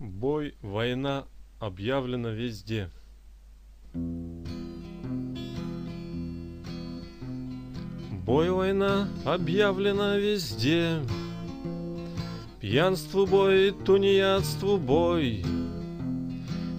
Бой, война объявлена везде. Бой, война объявлена везде. Пьянству бой, тунеядству бой.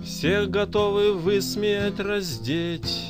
Всех готовы высмеять, раздеть.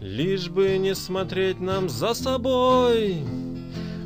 Лишь бы не смотреть нам за собой.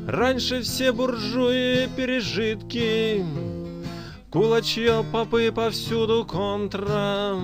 Раньше все буржуи пережитки, Кулачье попы повсюду контра.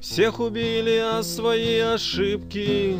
Всех убили, а свои ошибки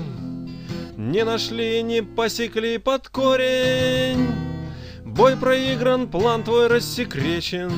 Не нашли, не посекли под корень. Бой проигран, план твой рассекречен.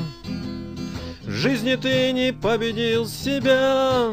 В жизни ты не победил себя.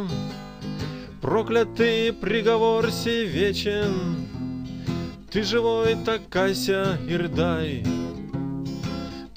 Проклятый приговор сей вечен. Ты живой, так кайся и рыдай.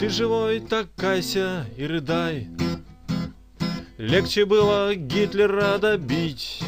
Ты живой, так кайся и рыдай. Легче было Гитлера добить,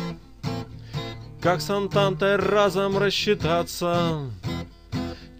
Как с Антантой разом рассчитаться,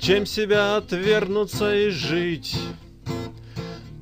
Чем себя отвергнуться и жить.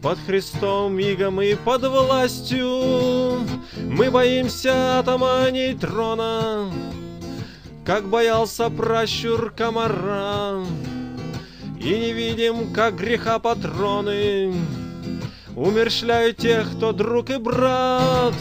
Под Христом мигом и под властью Мы боимся атома нейтрона, как боялся пращур комара. И не видим, как греха патроны Умерщвляют тех, кто друг и брат.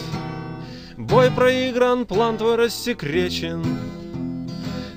Бой проигран, план твой рассекречен.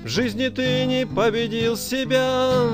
В жизни ты не победил себя.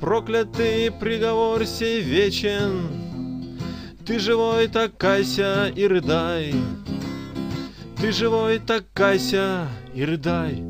Проклятый приговор сей вечен. Ты живой, так кайся и рыдай. Ты живой, так кайся и рыдай.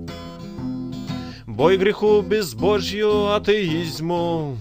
Бой греху, безбожью, атеизму,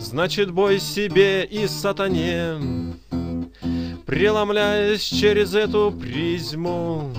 Значит, бой себе и сатане. Преломляясь через эту призму,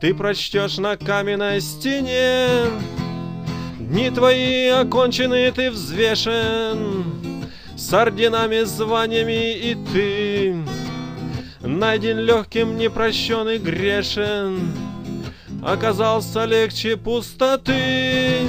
Ты прочтешь на каменной стене Дни твои окончены, ты взвешен С орденами, званиями и ты Найден легким, непрощенный, грешен, Оказался легче пустоты.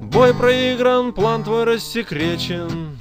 Бой проигран, план твой рассекречен.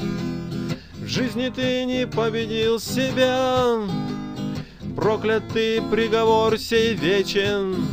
В жизни ты не победил себя. Проклятый приговор сей вечен.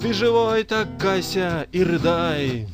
Ты живой, так кайся и рыдай.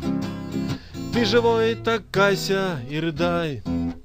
Ты живой, так кайся и рыдай.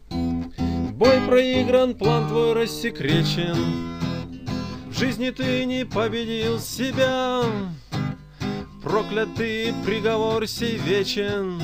Бой проигран, план твой рассекречен. В жизни ты не победил себя. Проклятый приговор сей вечен.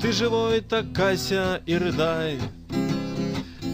Ты живой, так кайся и рыдай.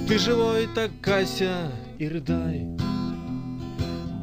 Ты живой, так кайся и рыдай.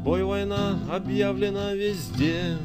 Бой, война объявлена везде.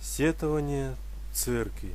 Сетование церкви.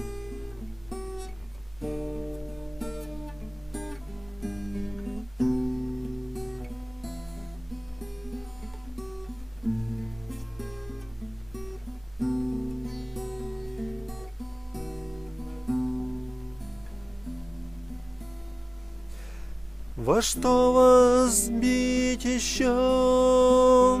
Во что вас бить еще?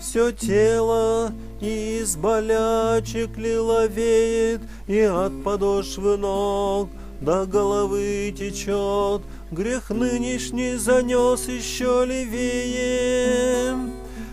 Все тело из болячек лиловеет, И от подошвы ног до головы течет, Грех нынешний занес еще левее.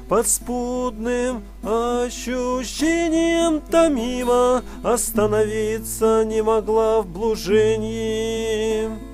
Под спутным ощущением томимо Остановиться не могла в блужении.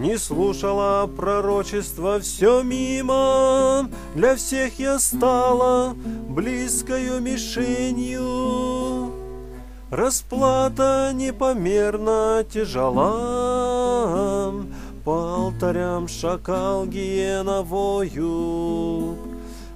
Не слушала пророчества все мимо, Для всех я стала близкою мишенью. Расплата непомерно тяжела, По алтарям шакал гиеновою.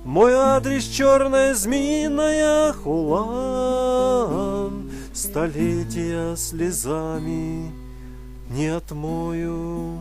Мой адрес черная змеиная хула, Столетия слезами не отмою.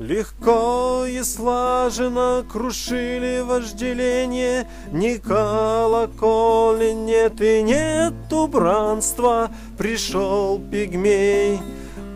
Легко и слаженно крушили вожделение, Ни колоколи нет и нет убранства. Пришел пигмей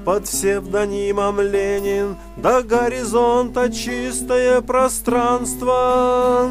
под псевдонимом Ленин До горизонта чистое пространство.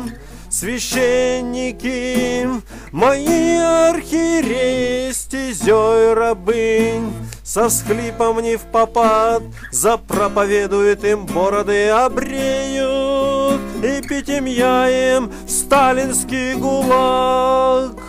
Священники, мои архиереи, стезей рабынь, Со всхлипом не в попад Запроповедует им бороды обреют. И пятимья им сталинский гулаг.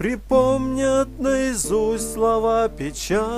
Припомнят наизусть слова печали,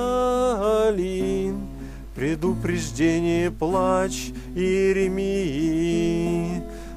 Предупреждение, плач Иеремии,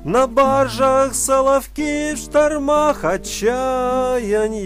на баржах соловки в штормах отчаяния,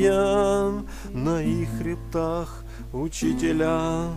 На их хребтах учителя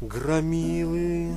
громилы.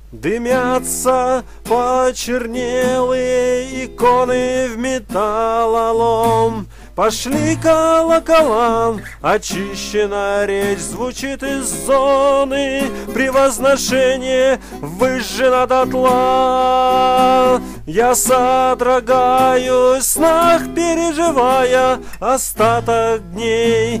Дымятся почернелые иконы в металлолом, Пошли колокола, очищена речь звучит из зоны, Превозношение выжжено дотла. Я содрогаюсь, снах переживая остаток дней.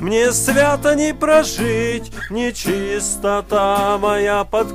Мне свято не прожить, нечистота моя под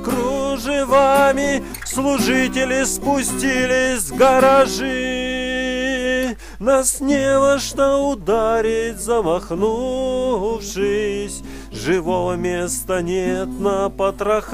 кружевами. Служители спустились в гаражи. Нас не во что ударить, замахнувшись, Живого места нет на потрохах.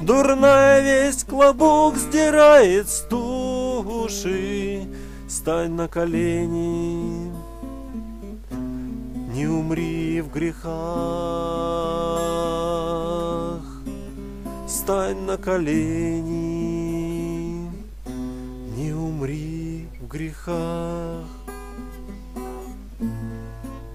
Дурная весть клобук сдирает с души. Стань на колени, не умри в грехах. Стань на колени, не умри в грехах.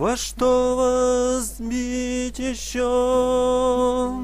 Во что возбить еще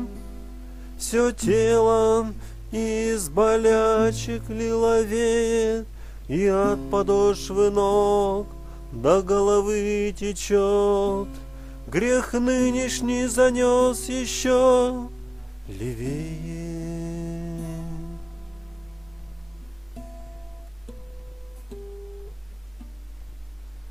Все тело из болячек лиловеет И от подошвы ног до головы течет. Грех нынешний занес еще левее